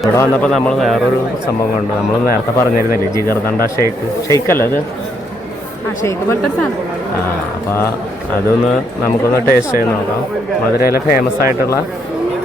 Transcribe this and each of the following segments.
ഇവിടെ വന്നപ്പോൾ നമ്മൾ വേറൊരു സംഭവം കണ്ടു. നമ്മൾ നേരത്തെ പറഞ്ഞിരുന്നില്ലേ ജിഗർദണ്ട ഷേക്ക്? ഷേക്കല്ല അത്? ആ അപ്പോൾ അതൊന്ന് നമുക്കൊന്ന് ടേസ്റ്റ് ചെയ്ത് നോക്കാം. മധുരയിലെ ഫേമസ് ആയിട്ടുള്ള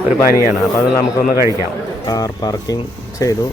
ഒരു പനിയാണ്. അപ്പോൾ അത് നമുക്കൊന്ന് കഴിക്കാം. കാർ പാർക്കിംഗ് ചെയ്തു.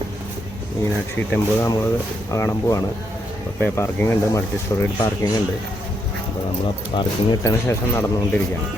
മീനാക്ഷി ടെമ്പിൾ നമ്മൾ കാണാൻ പോവാണ്. പേ പാർക്കിംഗ് ഉണ്ട് മൾട്ടി സ്റ്റോറേജ് പാർക്കിംഗ് ഉണ്ട്. നമ്മൾ പാർക്കിംഗ് ഇട്ടതിന് ശേഷം നടന്നുകൊണ്ടിരിക്കുകയാണ്.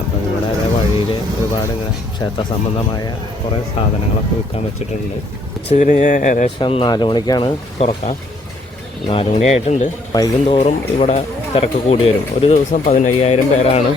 അപ്പോൾ ഇവിടെ അതേ വഴിയിൽ ഒരുപാട് ഇങ്ങനെ ക്ഷേത്ര സംബന്ധമായ കുറേ സാധനങ്ങളൊക്കെ വിൽക്കാൻ വെച്ചിട്ടുണ്ട്. ഉച്ച തിരിഞ്ഞ് ഏകദേശം നാല് മണിക്കാണ് തുറക്കുക നാല് മണിയായിട്ടുണ്ട് വൈകും തോറും ഇവിടെ തിരക്ക് കൂടി വരും. ഒരു ദിവസം പതിനയ്യായിരം പേരാണ്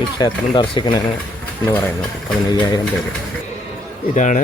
ഈ ക്ഷേത്രം ദർശിക്കണതിന് എന്ന് പറയുന്നത്. പതിനയ്യായിരം പേര്. ഇതാണ്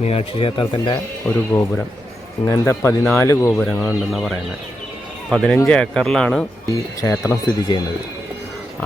മീനാക്ഷി ക്ഷേത്രത്തിന്റെ ഒരു ഗോപുരം. ഇങ്ങനത്തെ പതിനാല് ഗോപുരങ്ങളുണ്ടെന്നാണ് പറയുന്നത്. പതിനഞ്ച് ഏക്കറിലാണ് ഈ ക്ഷേത്രം സ്ഥിതി ചെയ്യുന്നത്.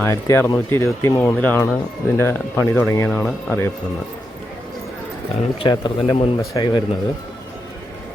ആയിരത്തി അറുന്നൂറ്റി ഇരുപത്തി മൂന്നിലാണ് ഇതിന്റെ പണി തുടങ്ങിയെന്നാണ് അറിയപ്പെടുന്നത്. അതാണ് ക്ഷേത്രത്തിന്റെ മുൻവശമായി വരുന്നത്.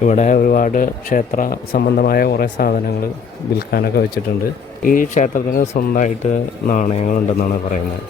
ഇവിടെ ഒരുപാട് ക്ഷേത്ര സംബന്ധമായ കുറേ സാധനങ്ങൾ വിൽക്കാനൊക്കെ വെച്ചിട്ടുണ്ട്. ഈ ക്ഷേത്രത്തിന് സ്വന്തമായിട്ട് നാണയങ്ങളുണ്ടെന്നാണ് പറയുന്നത്.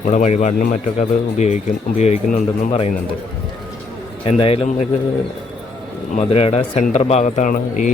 ഇവിടെ വഴിപാടിനും മറ്റൊക്കെ അത് ഉപയോഗിക്കും ഉപയോഗിക്കുന്നുണ്ടെന്നും പറയുന്നുണ്ട്. എന്തായാലും ഇത് മധുരയുടെ സെന്റർ ഭാഗത്താണ് ഈ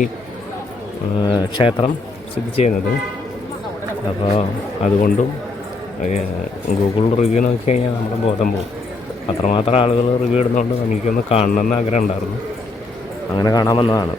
ക്ഷേത്രം സ്ഥിതി ചെയ്യുന്നത്. അപ്പോൾ അതുകൊണ്ടും ഗൂഗിൾ റിവ്യൂ നോക്കി കഴിഞ്ഞാൽ നമ്മുടെ ബോധം പോകും. അത്രമാത്രം ആളുകൾ റിവ്യൂ ഇടുന്നതുകൊണ്ട് എനിക്കൊന്ന് കാണണമെന്ന് ആഗ്രഹം ഉണ്ടായിരുന്നു. അങ്ങനെ കാണാൻ വന്നതാണ്.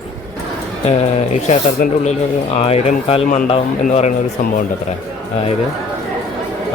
ഈ ക്ഷേത്രത്തിന്റെ ഉള്ളിൽ ഒരു ആയിരം കാൽ മണ്ഡപം എന്ന് പറയുന്ന ഒരു സംഭവം ഉണ്ട് അത്ര. അതായത്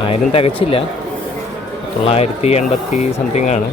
ആയിരം തികച്ചില്ല. തൊള്ളായിരത്തി എൺപത്തി സംതിങ് ആണ്.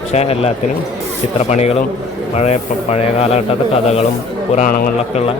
പക്ഷേ എല്ലാത്തിനും ചിത്രപ്പണികളും പഴയ പഴയ കാലഘട്ടത്തെ കഥകളും പുരാണങ്ങളിലൊക്കെ ഉള്ള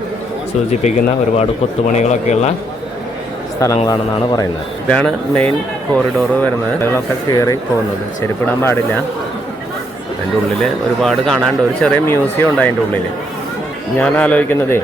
സൂചിപ്പിക്കുന്ന ഒരുപാട് കൊത്തുപണികളൊക്കെയുള്ള സ്ഥലങ്ങളാണെന്നാണ് പറയുന്നത്. ഇതാണ് മെയിൻ കോറിഡോർ വരുന്നത്. അതിലൊക്കെ കയറി പോകുന്നത്. ചെരുപ്പിടാൻ പാടില്ല. അതിന്റെ ഉള്ളിൽ ഒരുപാട് കാണാനുണ്ട്. ഒരു ചെറിയ മ്യൂസിയം ഉണ്ട് അതിന്റെ ഉള്ളിൽ ഞാൻ ആലോചിക്കുന്നതേ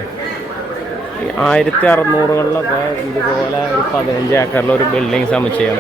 ഈ ആയിരത്തി അറുന്നൂറുകളിലൊക്കെ ഇതുപോലെ ഒരു പതിനഞ്ച് ഏക്കറിൽ ഒരു ബിൽഡിംഗ് സമുച്ചയം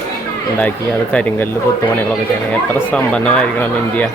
ഉണ്ടാക്കി അത് കരിങ്കല്ല് കൊത്തുപണികളൊക്കെ ചെയ്യണം. എത്ര സമ്പന്നമായിരിക്കണം ഇന്ത്യ?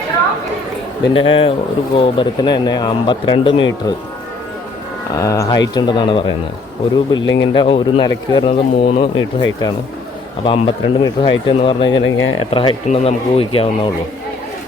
ഇതിന്റെ ഒരു ഗോപുരത്തിന് തന്നെ അമ്പത്തിരണ്ട് മീറ്റർ ഹൈറ്റ് ഉണ്ടെന്നാണ് പറയുന്നത്. ഒരു ബിൽഡിങ്ങിന്റെ ഒരു നിലയ്ക്ക് വരുന്നത് മൂന്ന് മീറ്റർ ഹൈറ്റാണ് അപ്പോൾ അമ്പത്തിരണ്ട് മീറ്റർ ഹൈറ്റ് എന്ന് പറഞ്ഞു കഴിഞ്ഞിട്ടുണ്ടെങ്കിൽ എത്ര ഹൈറ്റ് ഉണ്ടെന്ന് നമുക്ക് ഊഹിക്കാവുന്നേ ഉള്ളൂ.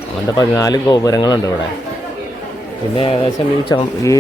അങ്ങനത്തെ പതിനാല് ഗോപുരങ്ങളുണ്ട് ഇവിടെ. പിന്നെ ഏകദേശം ഈ ചം ഈ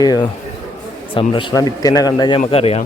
സംരക്ഷണ ഭിത്തി തന്നെ കണ്ടു കഴിഞ്ഞാൽ നമുക്കറിയാം.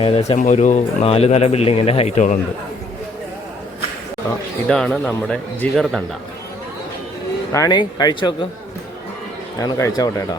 ഏകദേശം ഒരു നാല് നില ബിൽഡിങ്ങിന്റെ ഹൈറ്റോളുണ്ട് അപ്പോൾ ഇതാണ് നമ്മുടെ ജിഗർ തണ്ട. റാണി കഴിച്ചു നോക്ക് ഞാൻ കഴിച്ചോട്ടെ കേട്ടോ.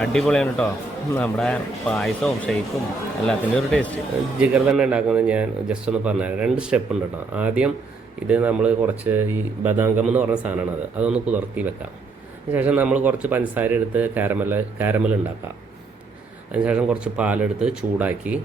അടിപൊളിയാണ് കേട്ടോ നമ്മുടെ പായസവും ഷേക്കും എല്ലാത്തിന്റെ ഒരു ടേസ്റ്റ് ജിഗർ തന്നെ ഉണ്ടാക്കുന്നത് ഞാൻ ജസ്റ്റ് ഒന്ന് പറഞ്ഞു രണ്ട് സ്റ്റെപ്പ് ഉണ്ട് കേട്ടോ ആദ്യം ഇത് നമ്മൾ കുറച്ച് ഈ ബദാംഗം എന്ന് പറഞ്ഞ സാധനമാണ് അത്. അതൊന്ന് കുതിർത്തി വെക്കാം. അതിനുശേഷം നമ്മൾ കുറച്ച് പഞ്ചസാര എടുത്ത് കാരമൽ കാരമൽ ഉണ്ടാക്കാം. അതിനുശേഷം കുറച്ച് പാലെടുത്ത് ചൂടാക്കി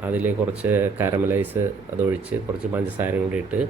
അതിൽ കുറച്ച് കാരമലൈസ് അതൊഴിച്ച് കുറച്ച് പഞ്ചസാരയും കൂടി ഇട്ട്.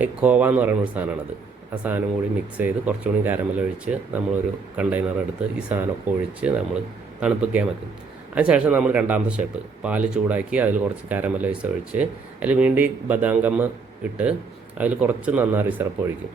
ഈ കോവ എന്ന് പറയുന്ന ഒരു സാധനമാണത്. ആ സാധനം കൂടി മിക്സ് ചെയ്ത് കുറച്ചുകൂടി കാരമൽ ഒഴിച്ച് നമ്മളൊരു കണ്ടെയ്നർ എടുത്ത് ഈ സാധനമൊക്കെ ഒഴിച്ച് നമ്മൾ തണുപ്പിക്കാൻ വെക്കും. അതിനുശേഷം നമ്മൾ രണ്ടാമത്തെ സ്റ്റെപ്പ് പാൽ ചൂടാക്കി അതിൽ കുറച്ച് കാരമലൈസ് ഒഴിച്ച് അതിൽ വീണ്ടും ബദാം ബദാംഗമ്മ ഇട്ട് അതിൽ കുറച്ച് നന്നാറി സിറപ്പ് ഒഴിക്കും.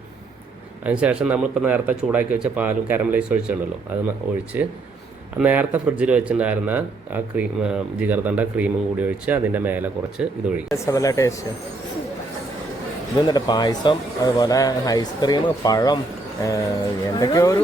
അതിനുശേഷം നമ്മളിപ്പോൾ നേരത്തെ ചൂടാക്കി വെച്ച പാലും കാരമലൈസ് ഒഴിച്ചിട്ടുണ്ടല്ലോ അത് ഒഴിച്ച് നേരത്തെ ഫ്രിഡ്ജിൽ വെച്ചിട്ടുണ്ടായിരുന്ന ആ ക്രീം ജിഗർദണ്ട ക്രീമും കൂടി ഒഴിച്ച് അതിന്റെ മേലെ കുറച്ച് ഇത് ഒഴിക്കും ടേസ്റ്റ് ഇതെന്നിട്ട് പായസം? അതുപോലെ ഐസ്ക്രീം പഴം എന്തൊക്കെയോ ഒരു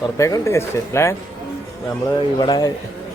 പ്രത്യേകം ടേസ്റ്റ് അല്ലേ? നമ്മൾ ഇവിടെ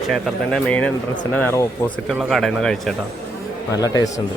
ക്ഷേത്രത്തിന്റെ മെയിൻ എൻട്രൻസിന്റെ നേരെ ഓപ്പോസിറ്റുള്ള കടയിൽ നിന്ന് കഴിച്ചേട്ടോ. നല്ല ടേസ്റ്റ് ഉണ്ട്.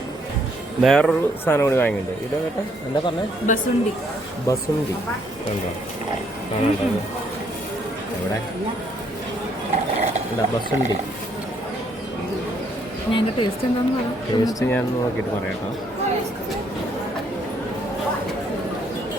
വേറൊരു സാധനം കൂടി വാങ്ങിയിട്ടുണ്ട്. ഇത് കേട്ടെ. എന്താ പറഞ്ഞത് ബസുണ്ടി. ബസുണ്ടി. ഉണ്ടോ? എവിടെ? എന്താ ബസുണ്ടി. ടേസ്റ്റ് ഞാൻ നോക്കിയിട്ട് പറയാം കേട്ടോ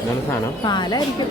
സാധനം? പാലായിരിക്കും.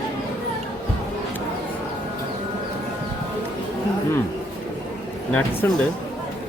നട്ട്സ് ഉണ്ട്.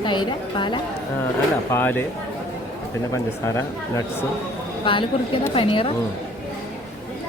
തൈര് പാല. അല്ല പാൽ പിന്നെ പഞ്ചസാര നട്ട്സ്. പാൽ കുറിക്കുന്ന പനീർ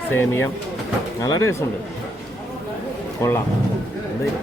സേമിയം. നല്ല ടേസ്റ്റ് ഉണ്ട്. കൊള്ളാം.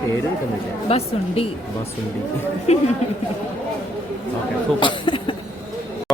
പേര് കിട്ടുന്നില്ല. ബസുണ്ടി. ബസുണ്ടി. Okay super.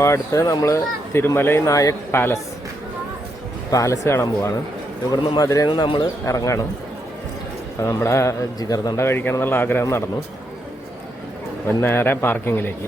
അടുത്ത് നമ്മൾ തിരുമലൈ നായക് പാലസ്. പാലസ് കാണാൻ പോവാണ്. ഇവിടുന്ന് മധുരയിൽ നിന്ന് നമ്മൾ ഇറങ്ങണം. അപ്പോൾ നമ്മുടെ ജിഗർദണ്ട കഴിക്കണം എന്നുള്ള ആഗ്രഹം നടന്നു. അപ്പം നേരെ പാർക്കിങ്ങിലേക്ക്.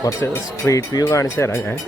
കുറച്ച് സ്ട്രീറ്റ് വ്യൂ കാണിച്ചു തരാം ഞാൻ.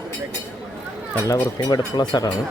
നല്ല വൃത്തിയും വെടുപ്പുള്ള സ്ഥലമാണ്.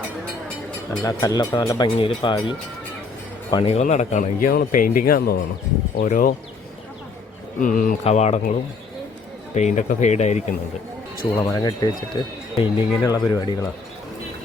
നല്ല കല്ലൊക്കെ നല്ല ഭംഗിയിൽ പാവി പണികൾ നടക്കുകയാണ് എനിക്ക് തോന്നുന്നു പെയിന്റിങ് ആണെന്ന് തോന്നുന്നു. ഓരോ കവാടങ്ങളും പെയിന്റൊക്കെ ഫെയ്ഡായിരിക്കുന്നുണ്ട് ചൂളമരം കെട്ടി വെച്ചിട്ട് പെയിന്റിങ്ങിനുള്ള പരിപാടികളാണ്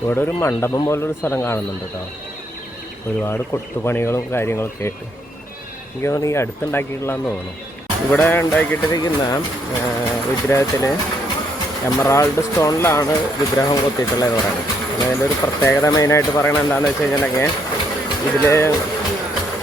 ഇവിടെ ഒരു മണ്ഡപം പോലൊരു സ്ഥലം കാണുന്നുണ്ട് കേട്ടോ. ഒരുപാട് കൊത്തുപണികളും കാര്യങ്ങളൊക്കെ ആയിട്ട് എനിക്ക് തോന്നുന്നു ഈ അടുത്തുണ്ടാക്കിയിട്ടുള്ളതെന്ന് തോന്നുന്നു. ഇവിടെ ഉണ്ടാക്കിയിട്ടിരിക്കുന്ന വിഗ്രഹത്തിന് എമറാൾഡ് സ്റ്റോണിലാണ് വിഗ്രഹം കൊത്തിയിട്ടുള്ളത് പറയുന്നത് അതിന്റെ ഒരു പ്രത്യേകത മെയിനായിട്ട് പറയണത് എന്താണെന്ന് വെച്ച് കഴിഞ്ഞിട്ടുണ്ടെങ്കിൽ ഇതിൽ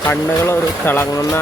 കണ്ണുകൾ ഒരു തിളങ്ങുന്ന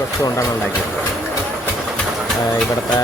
വസ്തു കൊണ്ടാണ് ഉണ്ടാക്കിയിട്ടുള്ളത്. ആ, ഇവിടുത്തെ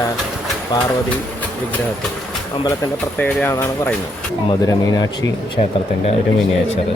പാർവതി വിഗ്രഹത്തിൽ. അമ്പലത്തിന്റെ പ്രത്യേകതയാണെന്നാണ് പറയുന്നത്? മധുര മീനാക്ഷി ക്ഷേത്രത്തിന്റെ ഒരു മിനിയേച്ചർ.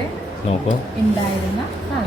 നോക്കൂ.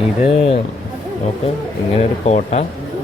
ഇത് നോക്കൂ ഇങ്ങനെ ഒരു കോട്ട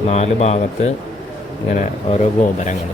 നാല് ഭാഗത്ത് ഇങ്ങനെ ഓരോ ഗോപുരങ്ങൾ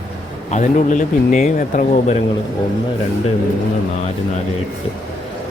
അതിന്റെ ഉള്ളിൽ പിന്നെയും എത്ര ഗോപുരങ്ങൾ ഒന്ന് രണ്ട് മൂന്ന് നാല് നാല് എട്ട്.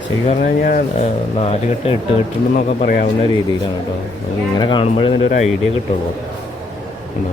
ശരിക്കും പറഞ്ഞു കഴിഞ്ഞാൽ നാല് കെട്ട് എട്ട് കെട്ടുണ്ടെന്നൊക്കെ എന്നൊക്കെ പറയാവുന്ന രീതിയിലാണ് കേട്ടോ. ഇങ്ങനെ കാണുമ്പോഴേ ഇതിന്റെ ഒരു ഐഡിയ കിട്ടുള്ളൂ?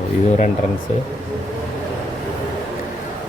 ഇതൊരു എൻട്രൻസ്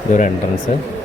ഇതൊരു എൻട്രൻസ്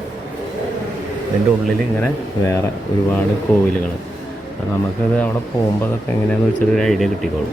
ഇതിന്റെ ഉള്ളിൽ ഇങ്ങനെ വേറെ ഒരുപാട് കോവിലുകൾ നമുക്കത് അവിടെ പോകുമ്പോൾ അതൊക്കെ എങ്ങനെയാണെന്ന് ചെറിയൊരു ഐഡിയ കിട്ടിക്കോളും.